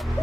Right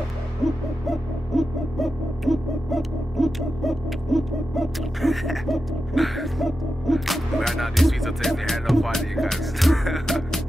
now, these sweets are taking the head off funny, guys.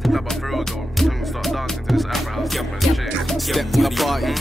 no, but for real though, I'm start dancing to this Afro house shit. Step to the party,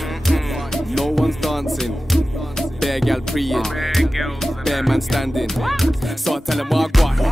no one's dancing. Bare gal preying, Bare girls and bare man standing. So I tell him wagwan,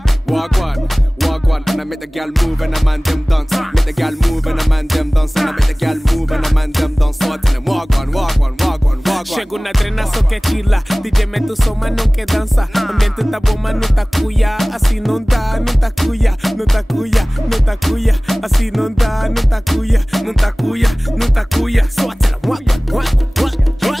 make the gal move and I man them dance. Make the gal move and I man them dance. And I make the gal move and I man them dance. So I tell them walk on, walk on, walk on, walk on. Llega una trenazo que chila. DJ me tu soma no que danza. Ambiente está bomba no está cuya. Así no está, no está cuya, no está cuya, no está cuya. Así no está, no está cuya, no está cuya, no está cuya. So I tell them walk on, walk on, walk on, walk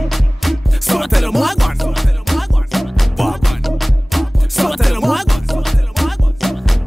on. So I tell them walk on.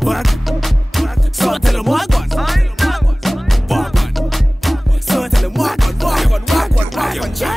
Bad. So tell him what one. Bad man. So tell him what one, what one, what one, what one,